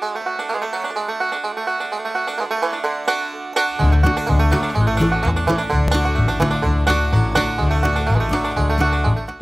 Bye.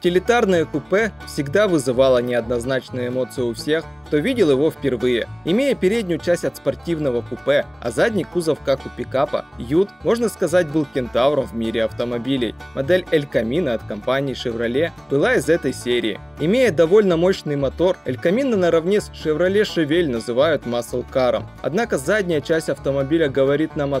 Утилитарное купе всегда вызывало неоднозначные эмоции у всех, кто видел его впервые. Имея переднюю часть от спортивного купе, а задний кузов как у пикапа, Ют, можно сказать, был кентавром в мире автомобилей. Модель El Camino от компании Chevrolet была из этой серии. Имея довольно мощный мотор, El Camino наравне с Chevrolet Chevelle называют muscle car. Однако задняя часть автомобиля говорит нам о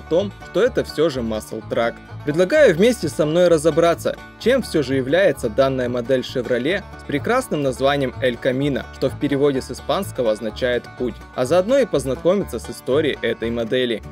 том, что это все же muscle truck. Предлагаю вместе со мной разобраться, чем все же является данная модель Chevrolet с прекрасным названием El Camino, что в переводе с испанского означает «путь», а заодно и познакомиться с историей этой модели.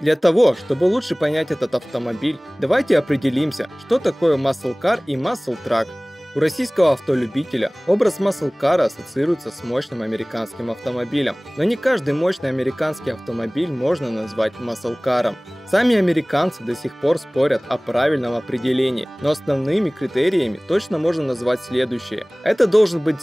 Для того, чтобы лучше понять этот автомобиль, давайте определимся, что такое muscle car и muscle truck. У российского автолюбителя образ маслкара ассоциируется с мощным американским автомобилем, но не каждый мощный американский автомобиль можно назвать маслкаром. Сами американцы до сих пор спорят о правильном определении, но основными критериями точно можно назвать следующее. Это должен быть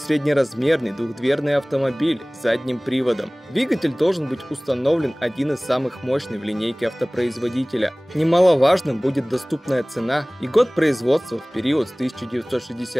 среднеразмерный двухдверный автомобиль с задним приводом. Двигатель должен быть установлен один из самых мощных в линейке автопроизводителя. Немаловажным будет доступная цена и год производства в период с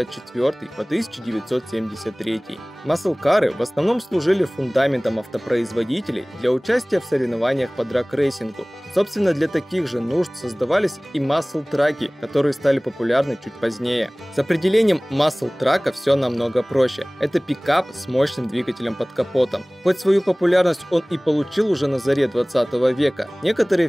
1964 по 1973. Маслкары в основном служили фундаментом автопроизводителей для участия в соревнованиях по драг-рейсингу. Собственно, для таких же нужд создавались и muscle траки, которые стали популярны чуть позднее. С определением muscle трака все намного проще. Это пикап с мощным двигателем под капотом. Хоть свою популярность он и получил уже на заре 20 века, некоторые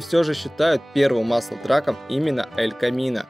все же считают первым muscle траком именно El Camino.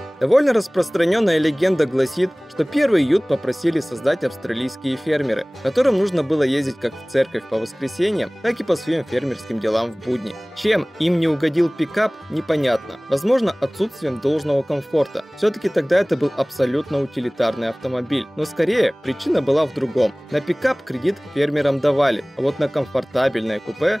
Довольно распространенная легенда гласит, что первый ют попросили создать австралийские фермеры, которым нужно было ездить как в церковь по воскресеньям, так и по своим фермерским делам в будни. Чем им не угодил пикап, непонятно. Возможно, отсутствием должного комфорта. Все-таки тогда это был абсолютно утилитарный автомобиль. Но скорее, причина была в другом. На пикап кредит фермерам давали, а вот на комфортабельное купе,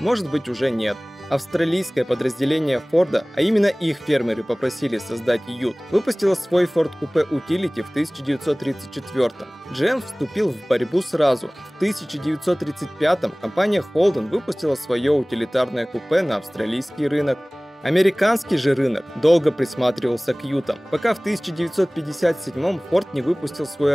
может быть, уже нет. Австралийское подразделение Форда, а именно их фермеры попросили создать Ют, выпустило свой Ford Coupe Utility в 1934 GM вступил в борьбу сразу. В 1935 компания Holden выпустила свое утилитарное купе на австралийский рынок. Американский же рынок долго присматривался к ютам, пока в 1957-м Ford не выпустил свой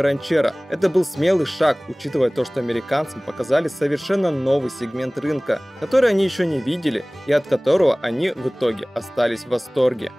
ранчера. Это был смелый шаг, учитывая то, что американцам показали совершенно новый сегмент рынка, который они еще не видели и от которого они в итоге остались в восторге.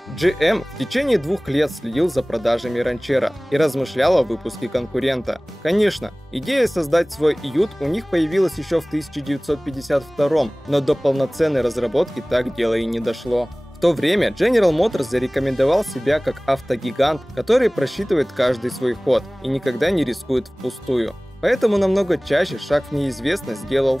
GM в течение двух лет следил за продажами ранчера и размышлял о выпуске конкурента. Конечно, идея создать свой ют у них появилась еще в 1952, но до полноценной разработки так дело и не дошло. В то время General Motors зарекомендовал себя как автогигант, который просчитывает каждый свой ход и никогда не рискует впустую. Поэтому намного чаще шаг в неизвестность сделал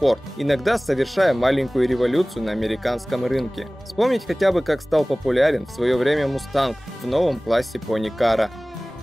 Ford, иногда совершая маленькую революцию на американском рынке. Вспомнить хотя бы как стал популярен в свое время Mustang в новом классе Pony Car.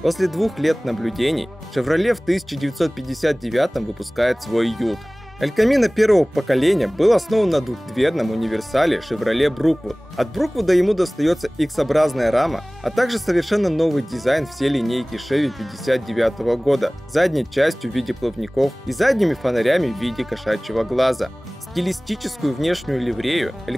После двух лет наблюдений Chevrolet в 1959 выпускает свой Ют, Эль Камино первого поколения был основан на двухдверном универсале Chevrolet Brookwood. От Brookwood ему достается X-образная рама, а также совершенно новый дизайн всей линейки Chevy 59 года, задней частью в виде плавников и задними фонарями в виде кошачьего глаза. Стилистическую внешнюю ливрею Эль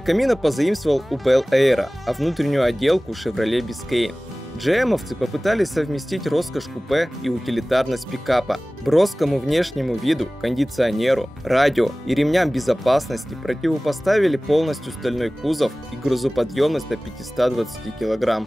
Камино позаимствовал у Bel Air, а внутреннюю отделку Chevrolet Biscayne. GM-овцы попытались совместить роскошь купе и утилитарность пикапа. Броскому внешнему виду, кондиционеру, радио и ремням безопасности противопоставили полностью стальной кузов и грузоподъемность до 520 кг.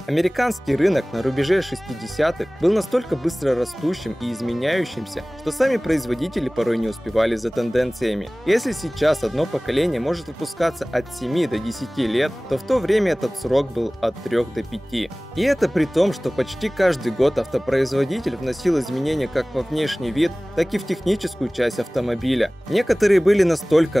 Американский рынок на рубеже 60-х был настолько быстро растущим и изменяющимся, что сами производители порой не успевали за тенденциями. Если сейчас одно поколение может выпускаться от 7 до 10 лет, то в то время этот срок был от 3 до 5. И это при том, что почти каждый год автопроизводитель вносил изменения как во внешний вид, так и в техническую часть автомобиля. Некоторые были настолько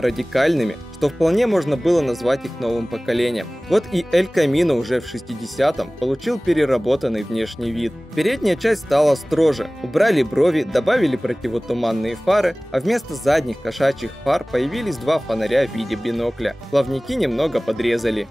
радикальными, что вполне можно было назвать их новым поколением. Вот и El Camino уже в 60-м получил переработанный внешний вид. Передняя часть стала строже, убрали брови, добавили противотуманные фары, а вместо задних кошачьих фар появились два фонаря в виде бинокля. Плавники немного подрезали.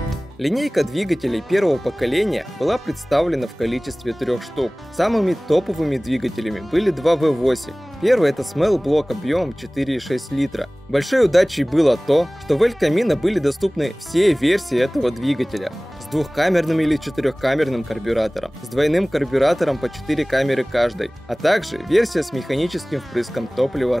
Линейка двигателей первого поколения была представлена в количестве трех штук. Самыми топовыми двигателями были два V8. Первый это Smell блок объемом 4,6 литра. Большой удачей было то, что в El Camino были доступны все версии этого двигателя с двухкамерным или четырехкамерным карбюратором, с двойным карбюратором по 4 камеры каждой, а также версия с механическим впрыском топлива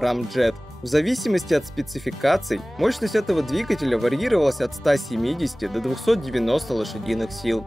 Ramjet. В зависимости от спецификаций, мощность этого двигателя варьировалась от 170 до 290 лошадиных сил.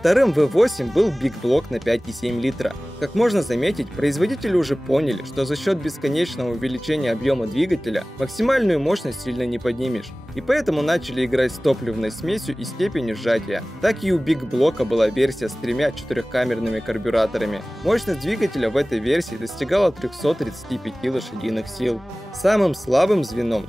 Вторым V8 был Block на 5,7 литра. Как можно заметить, производители уже поняли, что за счет бесконечного увеличения объема двигателя максимальную мощность сильно не поднимешь, и поэтому начали играть с топливной смесью и степенью сжатия. Так и у Block была версия с тремя четырехкамерными карбюраторами. Мощность двигателя в этой версии достигала 335 лошадиных сил. Самым слабым звеном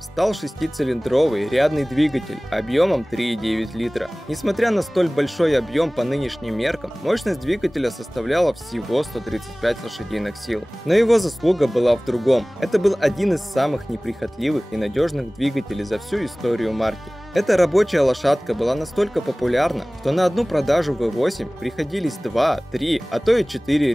стал шестицилиндровый рядный двигатель объемом 3,9 литра. Несмотря на столь большой объем по нынешним меркам, мощность двигателя составляла всего 135 лошадиных сил. Но его заслуга была в другом. Это был один из самых неприхотливых и надежных двигателей за всю историю марки. Эта рабочая лошадка была настолько популярна, что на одну продажу V8 приходились 2, 3, а то и 4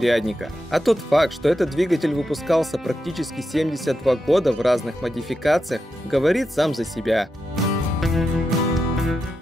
рядника. А тот факт, что этот двигатель выпускался практически 72 года в разных модификациях, говорит сам за себя.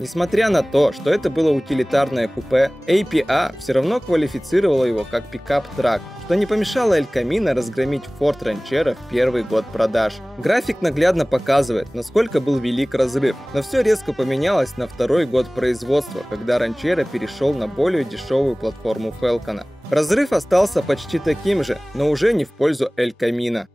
Несмотря на то, что это было утилитарное купе, APA все равно квалифицировала его как пикап-трак, что не помешало El Camino разгромить Ford Ranchero в первый год продаж. График наглядно показывает, насколько был велик разрыв, но все резко поменялось на второй год производства, когда Ranchero перешел на более дешевую платформу Falcon. Разрыв остался почти таким же, но уже не в пользу El Camino.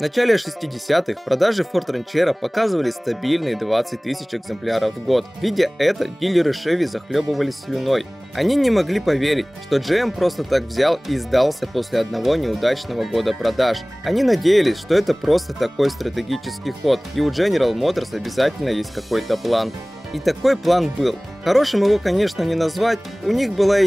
В начале 60-х продажи Ford Ranchero показывали стабильные 20 тысяч экземпляров в год. Видя это, дилеры Chevy захлебывались слюной. Они не могли поверить, что GM просто так взял и сдался после одного неудачного года продаж. Они надеялись, что это просто такой стратегический ход, и у General Motors обязательно есть какой-то план. И такой план был. Хорошим его, конечно, не назвать. У них была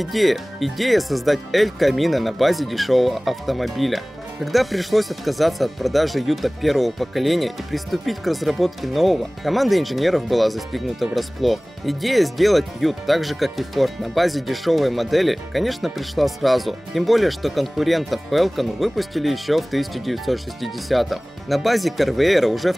идея. Идея создать El Camino на базе дешевого автомобиля. Когда пришлось отказаться от продажи Юта первого поколения и приступить к разработке нового, команда инженеров была застигнута врасплох. Идея сделать Ют так же, как и Ford, на базе дешевой модели, конечно, пришла сразу. Тем более, что конкурентов Falcon выпустили еще в 1960-м. На базе Carveyer уже в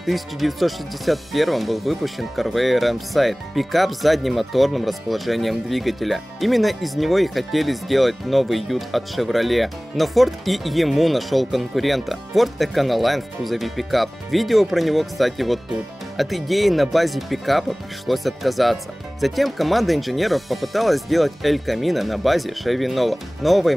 1961 был выпущен Carveyer M-Side, пикап с заднемоторным расположением двигателя. Именно из него и хотели сделать новый Ют от Chevrolet. Но Ford и ему нашел конкурента – Ford Econoline в кузове пикап. Видео про него, кстати, вот тут. От идеи на базе пикапа пришлось отказаться. Затем команда инженеров попыталась сделать El Camino на базе Chevy Nova, новой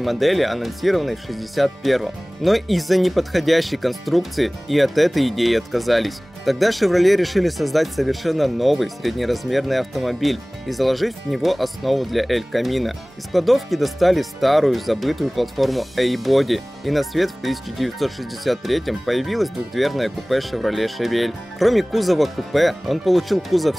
модели, анонсированной в 61-м. Но из-за неподходящей конструкции и от этой идеи отказались. Тогда Chevrolet решили создать совершенно новый среднеразмерный автомобиль и заложить в него основу для El Camino. Из кладовки достали старую забытую платформу A-Body, и на свет в 1963 появилось двухдверное купе Chevrolet Chevelle. Кроме кузова купе, он получил кузов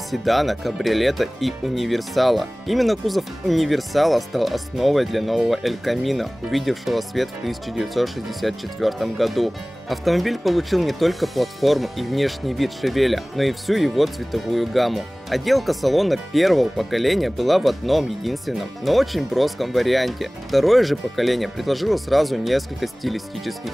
седана, кабриолета и универсала. Именно кузов универсала стал основой для нового El Camino, увидевшего свет в 1964 году. Автомобиль получил не только платформу и внешний вид Шевеля, но и всю его цветовую гамму. Отделка салона первого поколения была в одном единственном, но очень броском варианте. Второе же поколение предложило сразу несколько стилистических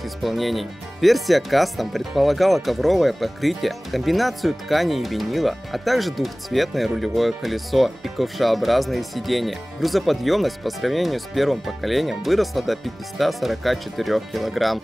исполнений. Версия Custom предполагала ковровое покрытие, комбинацию ткани и винила, а также двухцветное рулевое колесо и ковшеобразные сиденья. Грузоподъемность по сравнению с первым поколением выросла до 544 кг.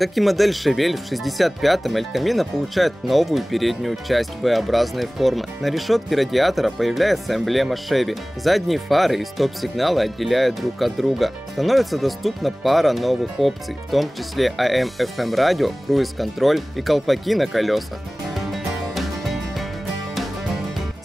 Как и модель Chevelle, в 65-м El Camino получает новую переднюю часть V-образной формы. На решетке радиатора появляется эмблема Chevy. Задние фары и стоп-сигналы отделяют друг от друга. Становится доступна пара новых опций, в том числе AM-FM радио, круиз-контроль и колпаки на колесах.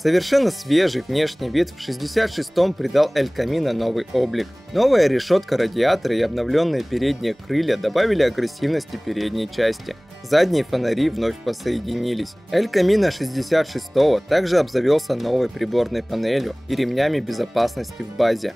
Совершенно свежий внешний вид в 66-м придал El Camino новый облик. Новая решетка радиатора и обновленные передние крылья добавили агрессивности передней части. Задние фонари вновь посоединились. El Camino 66 также обзавелся новой приборной панелью и ремнями безопасности в базе.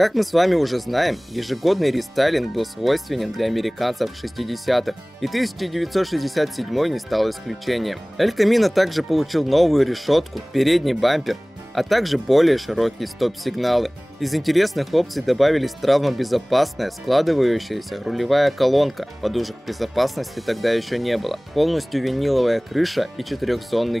Как мы с вами уже знаем, ежегодный рестайлинг был свойственен для американцев 60-х, и 1967 не стал исключением. Эль Камино также получил новую решетку, передний бампер, а также более широкие стоп-сигналы. Из интересных опций добавились травмобезопасная складывающаяся рулевая колонка, подушек безопасности тогда еще не было, полностью виниловая крыша и четырехзонный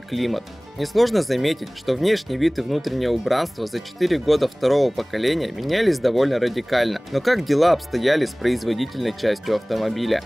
климат. Несложно заметить, что внешний вид и внутреннее убранство за 4 года второго поколения менялись довольно радикально, но как дела обстояли с производительной частью автомобиля?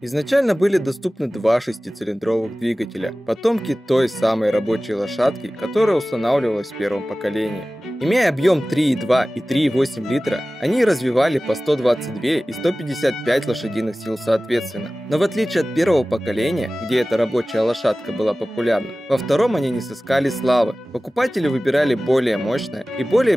Изначально были доступны два шестицилиндровых двигателя, потомки той самой рабочей лошадки, которая устанавливалась в первом поколении. Имея объем 3,2 и 3,8 литра, они развивали по 122 и 155 лошадиных сил соответственно. Но в отличие от первого поколения, где эта рабочая лошадка была популярна, во втором они не сыскали славы. Покупатели выбирали более мощные и более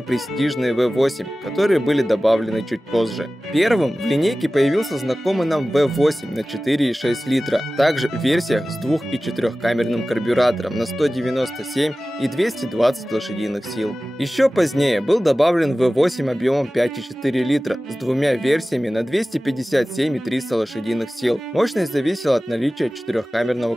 престижные V8, которые были добавлены чуть позже. Первым в линейке появился знакомый нам V8 на 4,6 литра, также в версиях с 2 и 4 камерным карбюратором на 197 и 220 лошадиных сил. Еще позднее был добавлен V8 объемом 5,4 литра с двумя версиями на 257 и 300 лошадиных сил. Мощность зависела от наличия четырехкамерного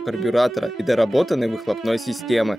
карбюратора и доработанной выхлопной системы.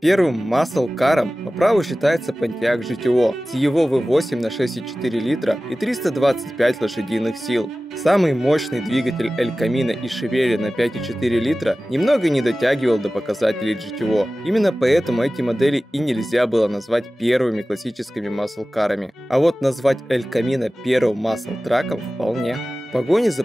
Первым muscle каром по праву считается Pontiac GTO с его V8 на 6,4 литра и 325 лошадиных сил. Самый мощный двигатель El Camino и Chevelle на 5,4 литра немного не дотягивал до показателей GTO. Именно поэтому эти модели и нельзя было назвать первыми классическими маслкарами. А вот назвать El Camino первым масл-траком вполне погоне за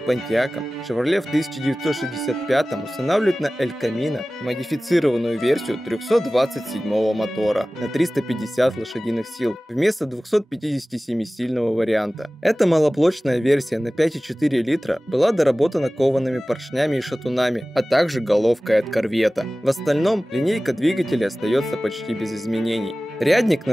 Понтиаком Chevrolet в 1965 устанавливает на El Camino модифицированную версию 327 мотора на 350 лошадиных сил вместо 257-сильного варианта. Эта малоблочная версия на 5,4 литра была доработана коваными поршнями и шатунами, а также головкой от корвета. В остальном линейка двигателя остается почти без изменений. Рядник на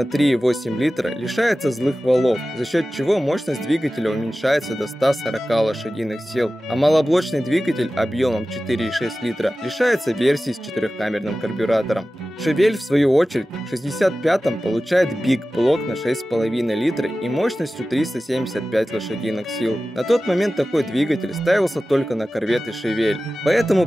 3,8 литра лишается злых валов, за счет чего мощность двигателя уменьшается до 140 лошадиных сил, а малоблочный двигатель объемом 4,6 литра лишается версии с четырехкамерным карбюратором. Шевель, в свою очередь, в 65-м получает Big блок на 6,5 литра и мощностью 375 лошадиных сил. На тот момент такой двигатель ставился только на корветы Шевель, поэтому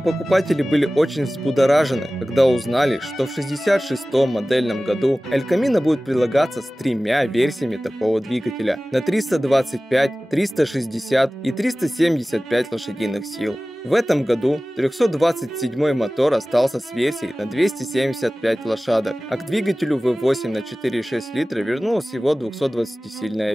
покупатели были очень взбудоражены, когда узнали, что в 66-м модельном году El Камина будет прилагаться с тремя версиями такого двигателя на 325, 360 и 375 лошадиных сил. В этом году 327 мотор остался с версией на 275 лошадок, а к двигателю V8 на 4,6 литра вернулась его 220-сильная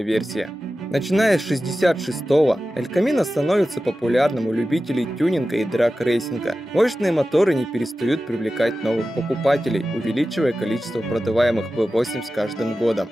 версия. Начиная с 66-го, El Camino становится популярным у любителей тюнинга и драг-рейсинга. Мощные моторы не перестают привлекать новых покупателей, увеличивая количество продаваемых V8 с каждым годом.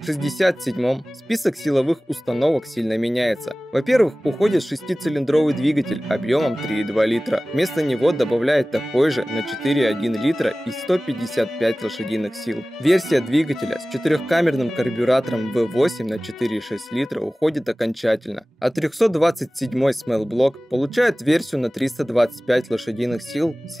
67-м список силовых установок сильно меняется. Во-первых, уходит шестицилиндровый двигатель объемом 3,2 литра. Вместо него добавляет такой же на 4,1 литра и 155 лошадиных сил. Версия двигателя с четырехкамерным карбюратором V8 на 4,6 литра уходит окончательно, а 327-й Smell Block получает версию на 325 лошадиных сил с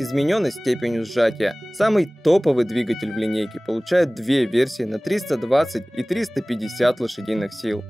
измененной степенью сжатия. Самый топовый двигатель в линейке получает две версии на 320 и 350 лошадиных сил.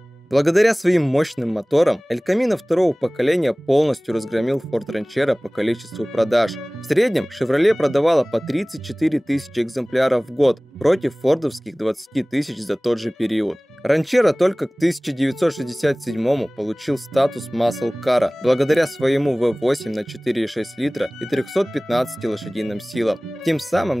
Благодаря своим мощным моторам, El Camino второго поколения полностью разгромил Ford Ranchero по количеству продаж. В среднем Chevrolet продавала по 34 тысячи экземпляров в год против фордовских 20 тысяч за тот же период. Ранчера только к 1967 получил статус Muscle Car благодаря своему V8 на 4,6 литра и 315 лошадиным силам. Тем самым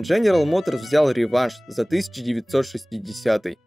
General Motors взял реванш за 1960 -й.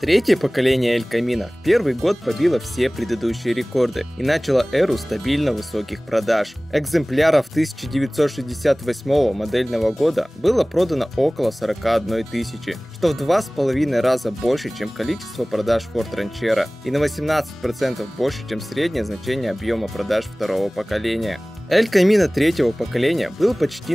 Третье поколение El Camino в первый год побило все предыдущие рекорды и начало эру стабильно высоких продаж. Экземпляров 1968 модельного года было продано около 41 тысячи, что в два с половиной раза больше, чем количество продаж Ford Ranchera и на 18% больше, чем среднее значение объема продаж второго поколения. Эль Камино третьего поколения был почти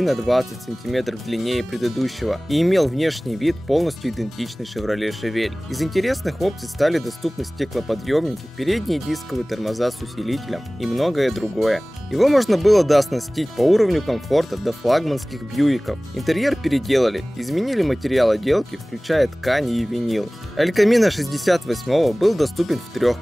на 20 см длиннее предыдущего и имел внешний вид полностью идентичный Chevrolet Chevelle. Из интересных опций стали доступны стеклоподъемники, передние дисковые тормоза с усилителем и многое другое. Его можно было дооснастить по уровню комфорта до флагманских бьюиков. Интерьер переделали, изменили материал отделки, включая ткани и винил. Эль Камино 68 был доступен в трех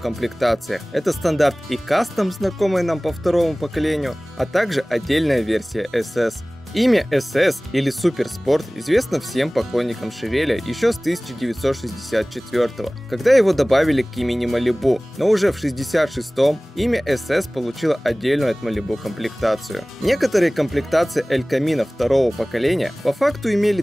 комплектациях. Это стандарт и кастом, знакомый нам по второму поколению, а также отдельная версия SS. Имя SS или Суперспорт известно всем поклонникам Шевеля еще с 1964 когда его добавили к имени Малибу, но уже в 66-м имя SS получило отдельную от Малибу комплектацию. Некоторые комплектации El Camino второго поколения по факту имели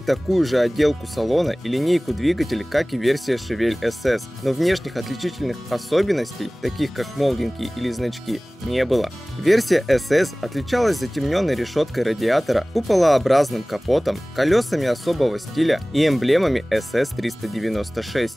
такую же отделку салона и линейку двигателя, как и версия Chevelle SS, но внешних отличительных особенностей, таких как молдинги или значки, не было. Версия SS отличалась затемненной решеткой радиатора, куполообразным капотом, колесами особого стиля и эмблемами SS-396.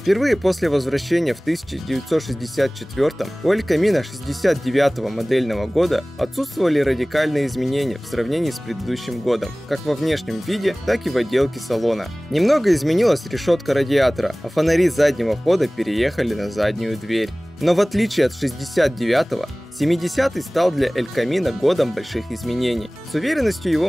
Впервые после возвращения в 1964 у Эль Камина 69 модельного года отсутствовали радикальные изменения в сравнении с предыдущим годом, как во внешнем виде, так и в отделке салона. Немного изменилась решетка радиатора, а фонари заднего хода переехали на заднюю дверь. Но в отличие от 69-го, 70-й стал для Эль Камина годом больших изменений. С уверенностью его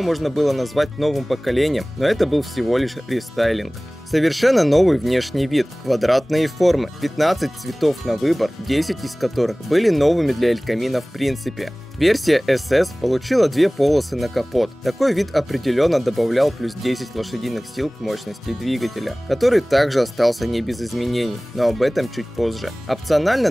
можно было назвать новым поколением, но это был всего лишь рестайлинг. Совершенно новый внешний вид, квадратные формы, 15 цветов на выбор, 10 из которых были новыми для Эль в принципе. Версия SS получила две полосы на капот. Такой вид определенно добавлял плюс 10 лошадиных сил к мощности двигателя, который также остался не без изменений, но об этом чуть позже. Опционально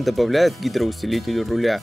добавляют гидроусилитель руля.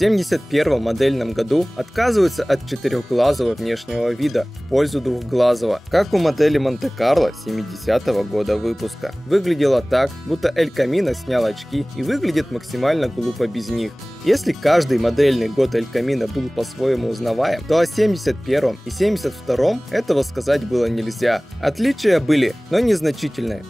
1971 модельном году отказываются от четырехглазого внешнего вида в пользу двухглазого, как у модели Монте-Карло 70 -го года выпуска. Выглядело так, будто Эль Камино снял очки и выглядит максимально глупо без них. Если каждый модельный год Эль Камино был по-своему узнаваем, то о 71 и 72 этого сказать было нельзя. Отличия были, но незначительные.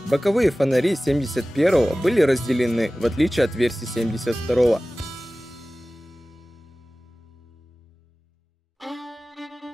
Боковые фонари 71 были разделены, в отличие от версии 72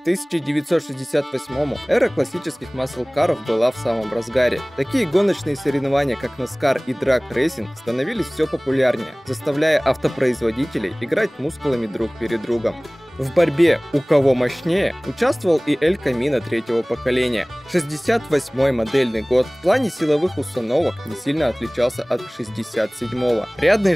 1968-му эра классических маслкаров была в самом разгаре. Такие гоночные соревнования, как NASCAR и Drag Racing, становились все популярнее, заставляя автопроизводителей играть мускулами друг перед другом. В борьбе «У кого мощнее» участвовал и Эль Камино третьего поколения. 68-й модельный год в плане силовых установок не сильно отличался от 67-го. Рядные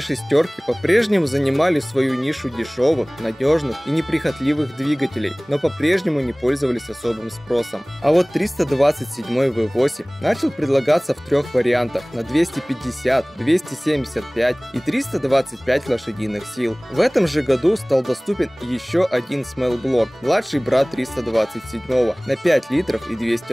шестерки по-прежнему занимали свою нишу дешевых, надежных и неприхотливых двигателей, но по-прежнему не пользовались особым спросом. А вот 327-й V8 начал предлагаться в трех вариантах на 250, 275 и 325 лошадиных сил. В этом же году стал доступен еще один Smell младший брат 327 на 5 литров и 200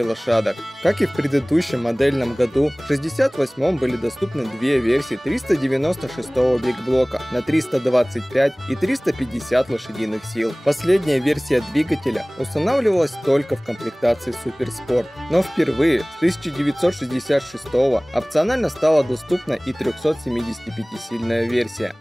лошадок. Как и в предыдущем модельном году, в 68 были доступны две версии 396 бигблока на 325 и 350 лошадиных сил. Последняя версия двигателя устанавливалась только в комплектации Super Sport, но впервые с 1966 опционально стала доступна и 375-сильная версия.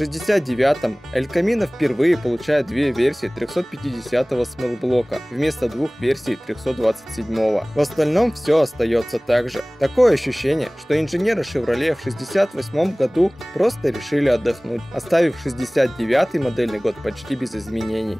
69-м Эль Камино впервые получает две версии 350-го смелблока вместо двух версий 327-го. В остальном все остается так же. Такое ощущение, что инженеры Chevrolet в 68 году просто решили отдохнуть, оставив 69-й модельный год почти без изменений.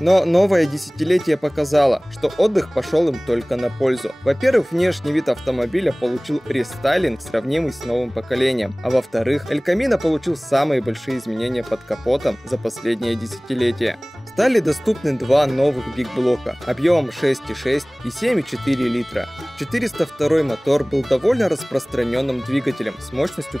Но новое десятилетие показало, что отдых пошел им только на пользу. Во-первых, внешний вид автомобиля получил рестайлинг, сравнимый с новым поколением. А во-вторых, Эль Камино получил самые большие изменения под капотом за последнее десятилетие. стали доступны два новых бигблока объемом 6,6 и 7,4 литра. 402 мотор был довольно распространенным двигателем с мощностью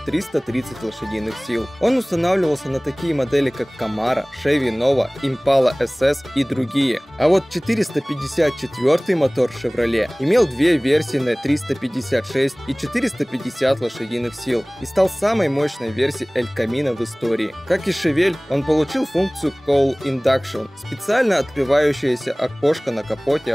330 лошадиных сил. Он устанавливался на такие модели как Camaro, Chevy Nova, Impala SS и другие. А вот 454 мотор Chevrolet имел две версии на 356 и 450 лошадиных сил и стал самой мощной версией El Camino в истории. Как и Chevelle, он получил функцию Call Induction, специально открывающееся окошко на капоте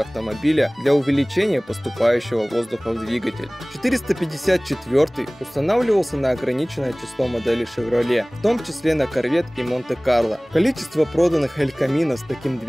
автомобиля для увеличения поступающего воздуха в двигатель. 454 устанавливался на ограниченное число моделей Chevrolet, в том числе на Corvette и Monte-Carlo. Количество проданных El Camino с таким двигателем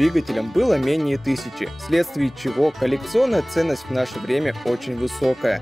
было менее тысячи, вследствие чего коллекционная ценность в наше время очень высокая.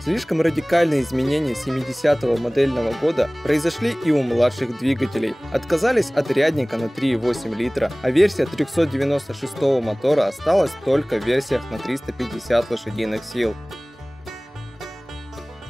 Слишком радикальные изменения 70-го модельного года произошли и у младших двигателей. Отказались от рядника на 3,8 литра, а версия 396-го мотора осталась только в версиях на 350 лошадиных сил.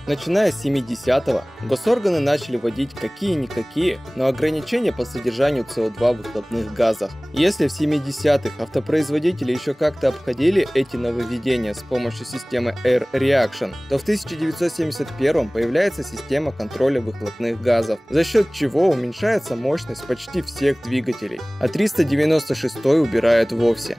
Начиная с 70-го, госорганы начали вводить какие-никакие, но ограничения по содержанию СО2 в выхлопных газах. Если в 70-х автопроизводители еще как-то обходили эти нововведения с помощью системы Air Reaction, то в 1971 появляется система контроля выхлопных газов, за счет чего уменьшается мощность почти всех двигателей, а 396 убирают вовсе.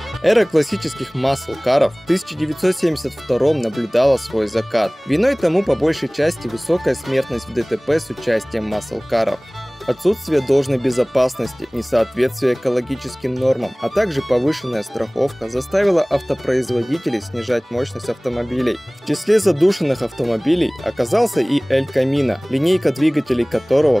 Эра классических масл-каров в 1972 наблюдала свой закат. Виной тому по большей части высокая смертность в ДТП с участием масл-каров. Отсутствие должной безопасности, несоответствие экологическим нормам, а также повышенная страховка заставила автопроизводителей снижать мощность автомобилей. В числе задушенных автомобилей оказался и El Camino, линейка двигателей которого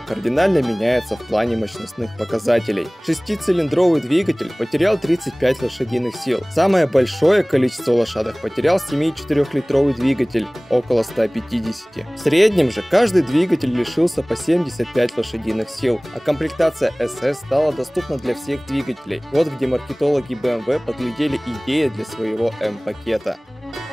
кардинально меняется в плане мощностных показателей. Шестицилиндровый двигатель потерял 35 лошадиных сил. Самое большое количество лошадок потерял 7,4-литровый двигатель, около 150. В среднем же каждый двигатель лишился по 75 лошадиных сил, а комплектация SS стала доступна для всех двигателей. Вот где маркетологи BMW подглядели идеи для своего M-пакета.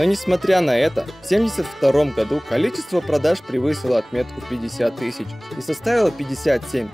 Но несмотря на это, в 1972 году количество продаж превысило отметку 50 тысяч и составило 57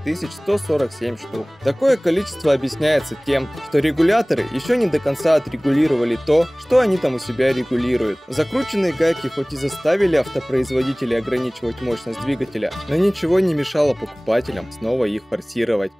147 штук. Такое количество объясняется тем, что регуляторы еще не до конца отрегулировали то, что они там у себя регулируют. Закрученные гайки хоть и заставили автопроизводителей ограничивать мощность двигателя, но ничего не мешало покупателям снова их форсировать.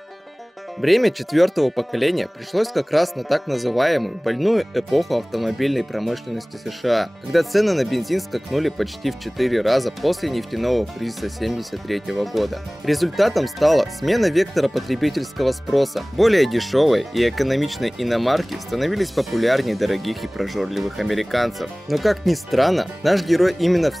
Время четвертого поколения пришлось как раз на так называемую больную эпоху автомобильной промышленности США, когда цены на бензин скакнули почти в 4 раза после нефтяного кризиса 1973 года. Результатом стала смена вектора потребительского спроса. Более дешевые и экономичные иномарки становились популярнее дорогих и прожорливых американцев. Но как ни странно, наш герой именно в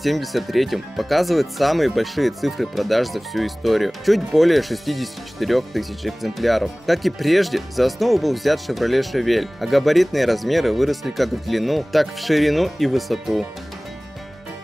73-м показывает самые большие цифры продаж за всю историю. Чуть более 64 тысяч экземпляров размеров. Как и прежде, за основу был взят Chevrolet Chevelle, а габаритные размеры выросли как в длину, так в ширину и высоту.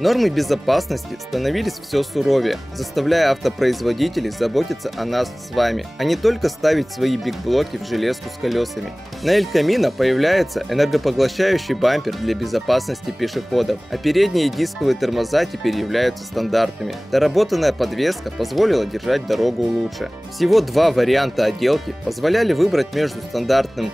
Нормы безопасности становились все суровее, заставляя автопроизводителей заботиться о нас с вами, а не только ставить свои бигблоки в железку с колесами. На El Camino появляется энергопоглощающий бампер для безопасности пешеходов, а передние дисковые тормоза теперь являются стандартными. Доработанная подвеска позволила держать дорогу лучше. Всего два варианта отделки позволяли выбрать между стандартным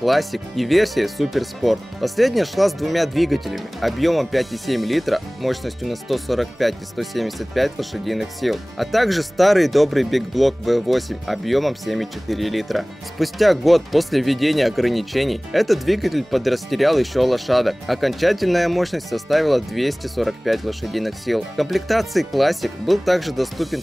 Classic и версией Super Sport. Последняя шла с двумя двигателями, объемом 5,7 литра, мощностью на 145 и 175 лошадиных сил, а также старый добрый Big Block V8 объемом 7,4 литра. Спустя год после введения ограничений, этот двигатель подрастерял еще лошадок. Окончательная мощность составила 245 лошадиных сил. В комплектации Classic был также доступен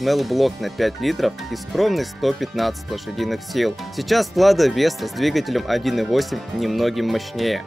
Block на 5 литров и скромный 115 лошадиных сил. Сейчас Lada Vesta с двигателем 1.8 немногим мощнее.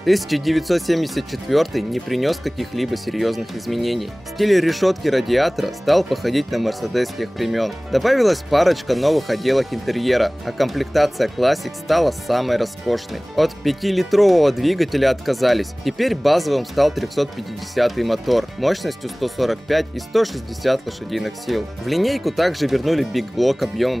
1974 не принес каких-либо серьезных изменений. Стиль решетки радиатора стал походить на Мерседес тех времен. Добавилась парочка новых отделок интерьера, а комплектация Classic стала самой роскошной. От 5-литрового двигателя отказались, теперь базовым стал 350 мотор мощностью 145 и 160 лошадиных сил. В линейку также вернули Big Block объемом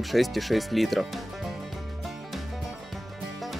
6,6 литров.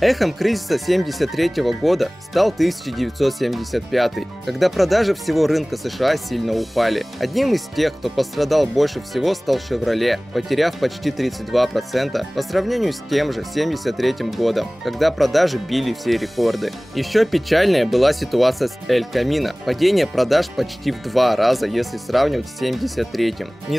Эхом кризиса 1973 года стал 1975, когда продажи всего рынка США сильно упали. Одним из тех, кто пострадал больше всего, стал Chevrolet, потеряв почти 32% по сравнению с тем же 1973 годом, когда продажи били все рекорды. Еще печальная была ситуация с El Camino. Падение продаж почти в два раза, если сравнивать с 1973. Не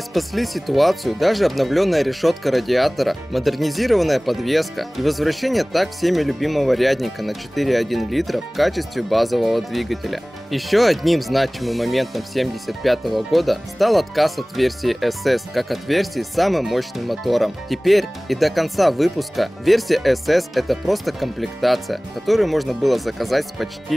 спасли ситуацию даже обновленная решетка радиатора, модернизированная подвеска и возвращение так всеми всеми любимого рядника на 4,1 литра в качестве базового двигателя. Еще одним значимым моментом 1975 года стал отказ от версии SS, как от версии с самым мощным мотором. Теперь и до конца выпуска версия SS это просто комплектация, которую можно было заказать с почти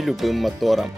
любым мотором.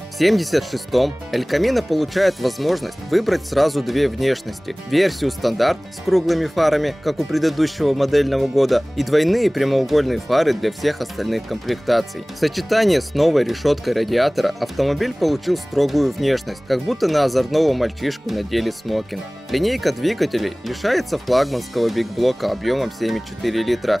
76-м El Camino получает возможность выбрать сразу две внешности. Версию стандарт с круглыми фарами, как у предыдущего модельного года, и двойные прямоугольные фары для всех остальных комплектаций. В сочетании с новой решеткой радиатора автомобиль получил строгую внешность, как будто на озорного мальчишку надели смокинг. Линейка двигателей лишается флагманского бигблока объемом 7,4 литра.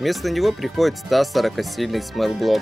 Вместо него приходит 140-сильный смел-блок.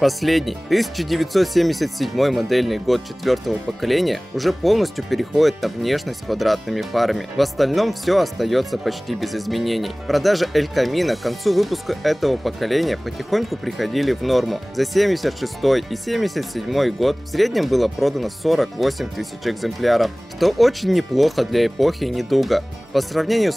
Последний, 1977 модельный год четвертого поколения, уже полностью переходит на внешность с квадратными фарами. В остальном все остается почти без изменений. Продажи El Camino к концу выпуска этого поколения потихоньку приходили в норму. За 76 и 77 год в среднем было продано 48 тысяч экземпляров, что очень неплохо для эпохи недуга. По сравнению с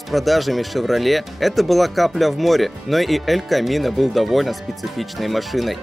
продажами Chevrolet, это была капля в море, но и El Camino был довольно специфичной машиной.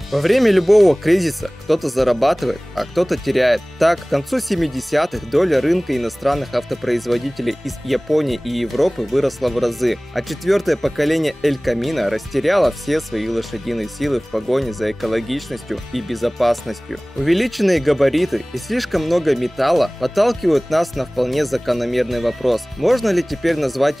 Во время любого кризиса кто-то зарабатывает, а кто-то теряет. Так, к концу 70-х доля рынка иностранных автопроизводителей из Японии и Европы выросла в разы, а четвертое поколение El Camino растеряло все свои лошадиные силы в погоне за экологичностью и безопасностью. Увеличенные габариты и слишком много металла подталкивают нас на вполне закономерный вопрос. Можно ли теперь назвать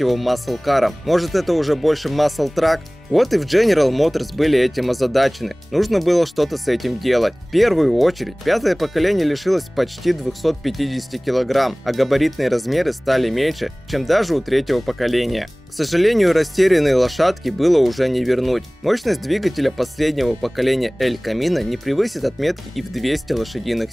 его muscle каром? Может это уже больше truck? Вот и в General Motors были этим озадачены. Нужно было что-то с этим делать. В первую очередь, пятое поколение лишилось почти 250 килограмм, а габаритные размеры стали меньше, чем даже у третьего поколения. К сожалению, растерянные лошадки было уже не вернуть. Мощность двигателя последнего поколения El Camino не превысит отметки и в 200 лошадиных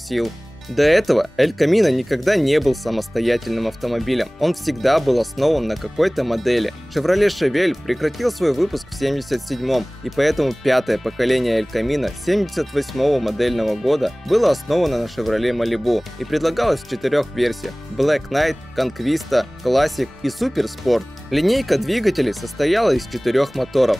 сил. До этого Эль Камино никогда не был самостоятельным автомобилем, он всегда был основан на какой-то модели. Chevrolet Chevelle прекратил свой выпуск в 77-м, и поэтому пятое поколение Эль Камино 78-го модельного года было основано на Chevrolet Malibu и предлагалось в четырех версиях – Black Knight, Conquista, Classic и Super Sport. Линейка двигателей состояла из четырех моторов.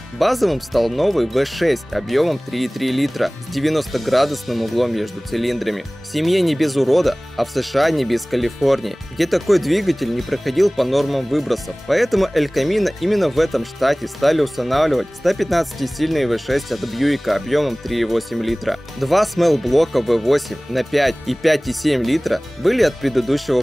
Базовым стал новый V6 объемом 3,3 литра с 90-градусным углом между цилиндрами. В семье не без урода, а в США не без Калифорнии, где такой двигатель не проходил по нормам выбросов. Поэтому El Camino именно в этом штате стали устанавливать 115-сильный V6 от Бьюика объемом 3,8 литра. Два смел блока V8 на 5 и 5,7 литра были от предыдущего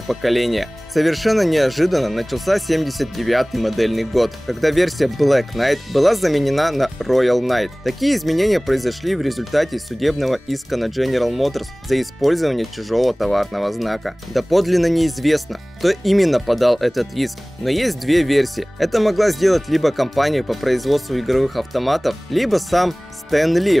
поколения. Совершенно неожиданно начался 79 модельный год, когда версия Black Knight была заменена на Royal Knight. Такие изменения произошли в результате судебного иска на General Motors за использование чужого товарного знака. Доподлинно неизвестно, кто именно подал этот иск, но есть две версии. Это могла сделать либо компания по производству игровых автоматов, либо сам Стэн Ли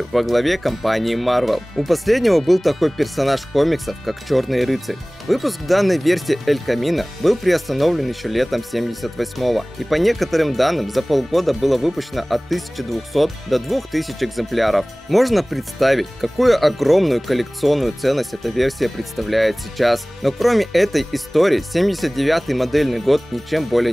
во главе компании Marvel. У последнего был такой персонаж комиксов, как Черный рыцарь. Выпуск данной версии El Camino был приостановлен еще летом 78-го, и по некоторым данным за полгода было выпущено от 1200 до 2000 экземпляров. Можно представить, какую огромную коллекционную ценность эта версия представляет сейчас. Но кроме этой истории, 79-й модельный год ничем более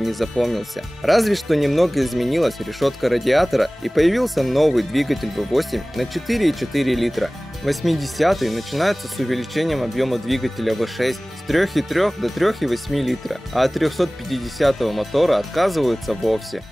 не запомнился. Разве что немного изменилась решетка радиатора и появился новый двигатель V8 на 4,4 литра. 80-е начинаются с увеличением объема двигателя V6 с 3,3 до 3,8 литра, а от 350 мотора отказываются вовсе.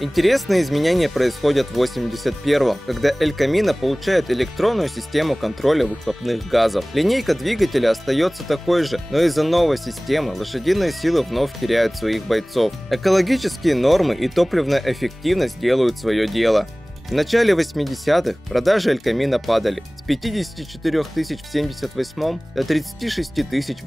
Интересные изменения происходят в 81-м, когда El Camino получает электронную систему контроля выхлопных газов. Линейка двигателя остается такой же, но из-за новой системы лошадиные силы вновь теряют своих бойцов. Экологические нормы и топливная эффективность делают свое дело. В начале 80-х продажи Camino падали с 54 тысяч в 78 до 36 тысяч в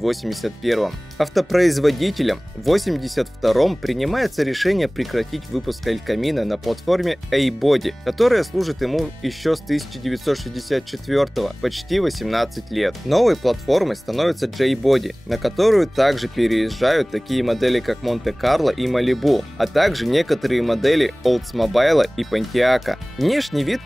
81. Автопроизводителем в 82 принимается решение прекратить выпуск Camino на платформе A-Body, которая служит ему еще с 1964 почти 18 лет. Новой платформой становится J-Body, на которую также переезжают такие модели как Monte-Carlo и Malibu, а также некоторые модели Oldsmobile и Pontiac. Внешний вид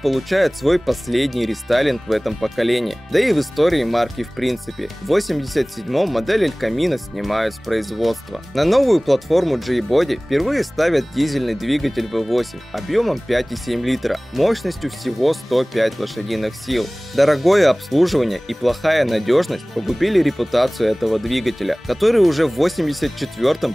получает свой последний рестайлинг в этом поколении, да и в истории марки в принципе. В 87-м модель El Camino снимают с производства. На новую платформу J-Body впервые ставят дизельный двигатель V8 объемом 5,7 литра, мощностью всего 105 лошадиных сил. Дорогое обслуживание и плохая надежность погубили репутацию этого двигателя, который уже в 84-м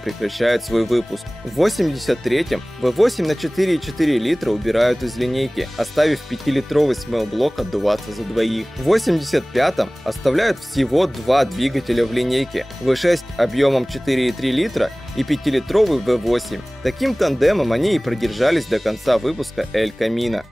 прекращает свой выпуск. В 83-м V8 на 4,4 литра убирают из линейки, оставив 5-литровый смел-блок отдуваться за двоих. В 85-м оставляют всего два двигателя в линейке, V6 объемом 4,3 литра и 5-литровый V8. Таким тандемом они и продержались до конца выпуска El Camino.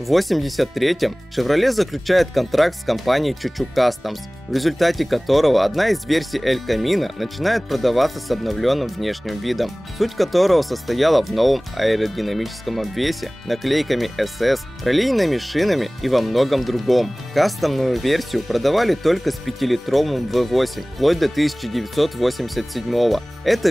В 83-м Chevrolet заключает контракт с компанией Чучу Customs, в результате которого одна из версий El Camino начинает продаваться с обновленным внешним видом, суть которого состояла в новом аэродинамическом обвесе, наклейками SS, раллийными шинами и во многом другом. Кастомную версию продавали только с 5-литровым V8, вплоть до 1987 -го. Эта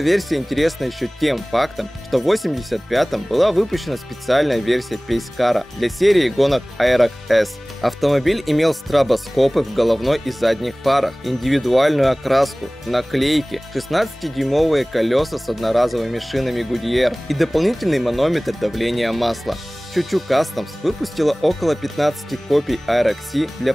версия интересна еще тем фактом, что в 85-м была выпущена специальная версия пейскара для серии гонок Aerox S. Автомобиль имел стробоскопы в головной и задних фарах, индивидуальную окраску, наклейки, 16-дюймовые колеса с одноразовыми шинами Goodyear и дополнительный манометр давления масла. Чучу Customs выпустила около 15 копий Aerox для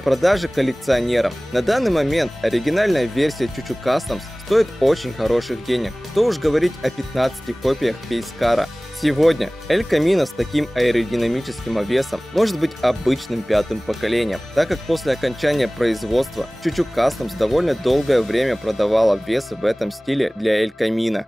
продажи коллекционерам. На данный момент оригинальная версия Чучу Customs стоит очень хороших денег. Что уж говорить о 15 копиях Пейскара. Сегодня El Camino с таким аэродинамическим обвесом может быть обычным пятым поколением, так как после окончания производства Чучу Customs довольно долгое время продавала весы в этом стиле для El Camino.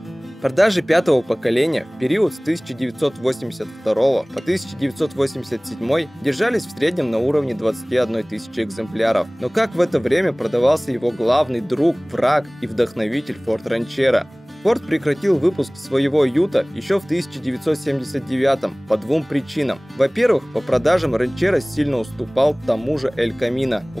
Продажи пятого поколения в период с 1982 по 1987 держались в среднем на уровне 21 тысячи экземпляров. Но как в это время продавался его главный друг, враг и вдохновитель Ford Ranchero? Форд прекратил выпуск своего Юта еще в 1979 по двум причинам. Во-первых, по продажам Ranchero сильно уступал тому же El Camino, у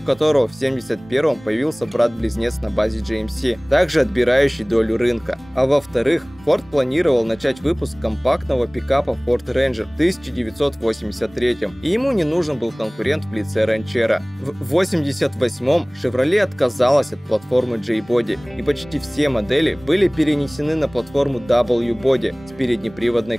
которого в 1971 появился брат-близнец на базе GMC, также отбирающий долю рынка. А во-вторых, Ford планировал начать выпуск компактного пикапа Ford Ranger в 1983 и ему не нужен был конкурент в лице Ranchero. В 1988 Chevrolet отказалась от платформы J-Body и почти все модели были перенесены перенесены на платформу W-Body с переднеприводной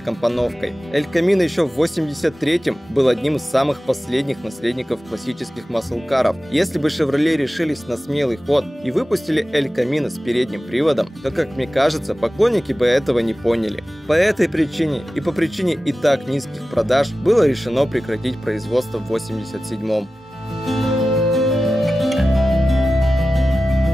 компоновкой. El Camino еще в 83-м был одним из самых последних наследников классических маслкаров. Если бы Chevrolet решились на смелый ход и выпустили El Camino с передним приводом, то, как мне кажется, поклонники бы этого не поняли. По этой причине и по причине и так низких продаж было решено прекратить производство в 87-м.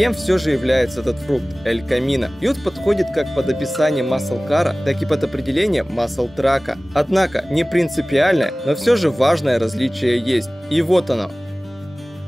Кем все же является этот фрукт Эль Камина? Ют подходит как под описание маслкара, так и под определение масл-трака. Однако не принципиальное, но все же важное различие есть. И вот оно.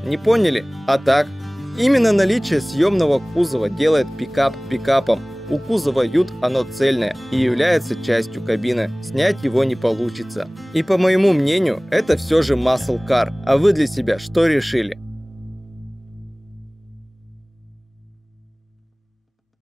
Не поняли? А так? Именно наличие съемного кузова делает пикап пикапом. У кузова ют оно цельное и является частью кабины. Снять его не получится. И по моему мнению, это все же car. А вы для себя что решили?